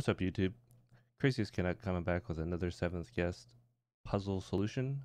What's up, YouTube? Craziest Canuck coming back with another seventh guest puzzle solution.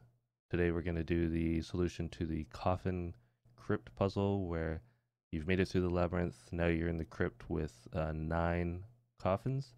Today we're going to do the solution to the coffin crypt puzzle where you've made it through the labyrinth. Now you're in the crypt with uh, nine coffins.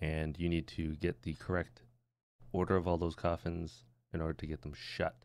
And you need to get the correct order of all those coffins in order to get them shut.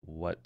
What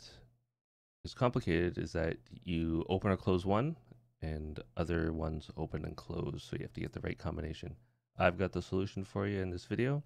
is complicated is that you open or close one and other ones open and close. So you have to get the right combination. I've got the solution for you in this video.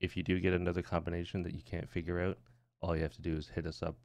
If you do get another combination that you can't figure out, all you have to do is hit us up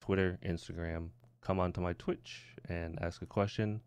Twitter, Instagram, come onto my Twitch and ask a question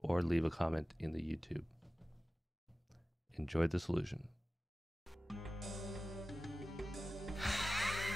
or leave a comment in the YouTube. Enjoy the solution.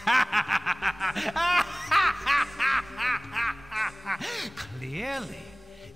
Clearly,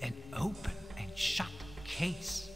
an shut case.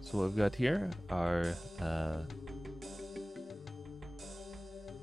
So what we've got here are uh,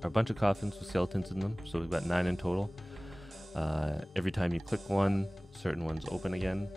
a bunch of coffins with skeletons in them. So we've got nine in total. Uh, every time you click one, certain ones open again.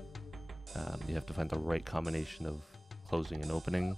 Um, you have to find the right combination of closing and opening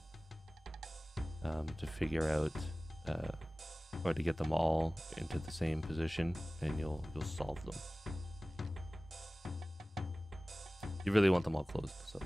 um, to figure out uh, or to get them all into the same position, and you'll you'll solve them. You really want them all closed, so.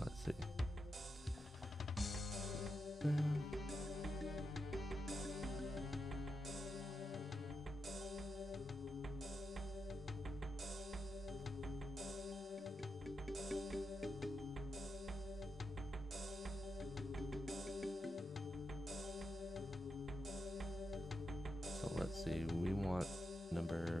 So let's see, we want number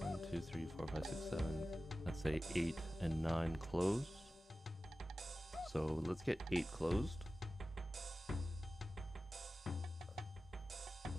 one, two, three, four, five, six, seven, let's say eight and nine closed. So let's get eight closed.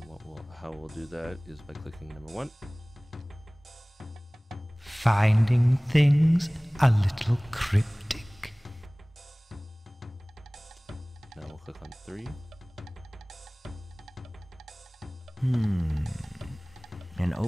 What we'll, how we'll do that is by clicking number one. Finding things a little cryptic.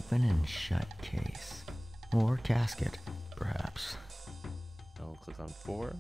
Open and shut case. Or casket, perhaps. We'll click on four.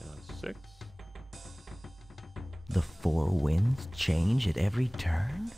And on six. The four winds change at every turn?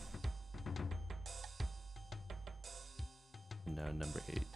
Now number eight.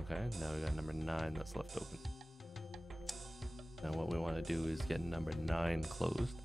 Okay, now we got number nine that's left open. Now what we want to do is get number nine closed.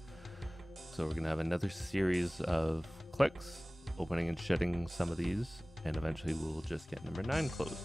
So we're gonna have another series of clicks, opening and shutting some of these, and eventually we'll just get number nine closed.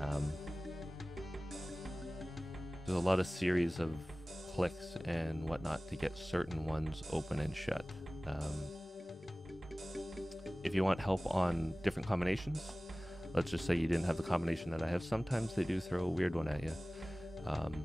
Um, there's a lot of series of clicks and whatnot to get certain ones open and shut. Um, if you want help on different combinations, let's just say you didn't have the combination that I have. Sometimes they do throw a weird one at you. Um,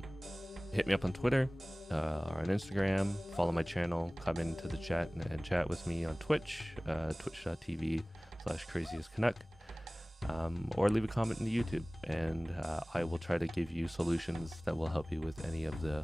hit me up on Twitter uh, or on Instagram. Follow my channel. Come into the chat and, and chat with me on Twitch, uh, twitch.tv slash craziest Canuck. Um, or leave a comment in the YouTube, and uh, I will try to give you solutions that will help you with any of the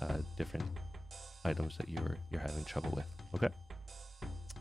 uh, different items that you're you're having trouble with. Okay.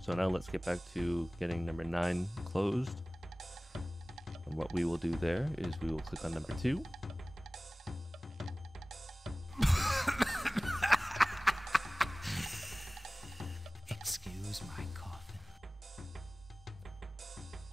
So now let's get back to getting number nine closed. And what we will do there is we will click on number two.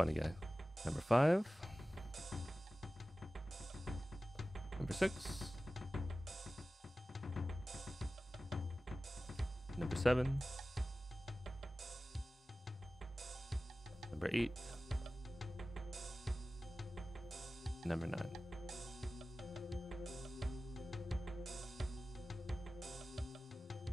Funny guy. Number five. Number six. Number seven. Number eight. Number nine.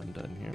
One done here.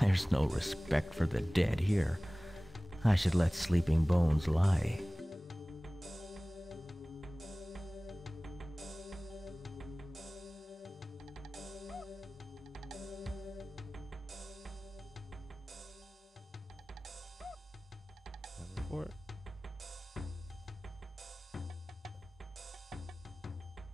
There's no respect for the dead here. I should let sleeping bones lie.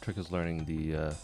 Trick is learning the uh,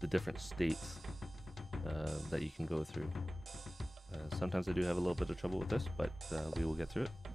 the different states uh, that you can go through. Uh, sometimes I do have a little bit of trouble with this, but uh, we will get through it.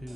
Two,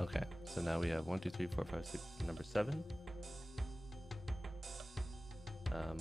Okay, so now we have one, two, three, four, five, six, number seven. Um,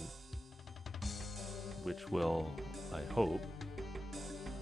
which will, I hope,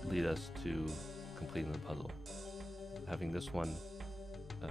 lead us to completing the puzzle. Having this one uh,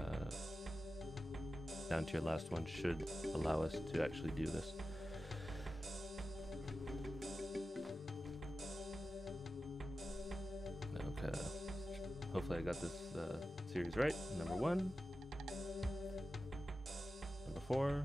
down to your last one should allow us to actually do this. Hopefully, I got this uh, series right. Number one, number four,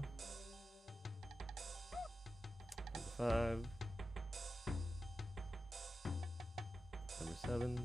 number five, number seven,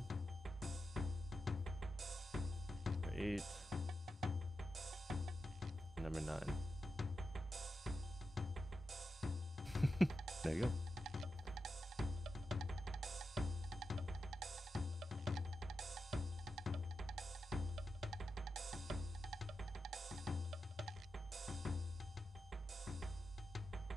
number eight, number nine. there you go.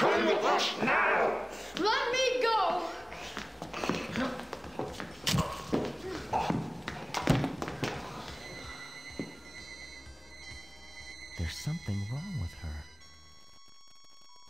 Let me go! There's something wrong with her.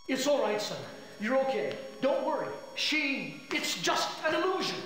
It's all right, son. You're okay. Don't worry. She, it's just an illusion.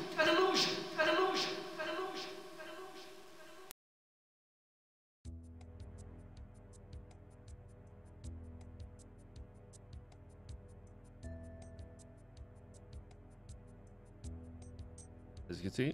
You can see,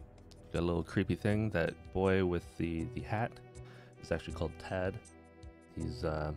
got a little creepy thing. That boy with the the hat is actually called Tad. He's uh,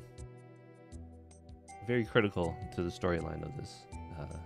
very critical to the storyline of this, uh,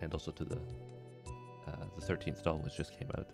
and also to the Uh, the 13th doll, which just came out.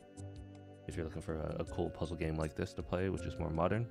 If you're looking for a, a cool puzzle game like this to play, which is more modern,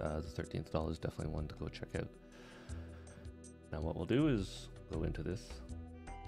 uh, the 13th doll is definitely one to go check out. Now, what we'll do is go into this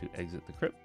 to exit the crypt.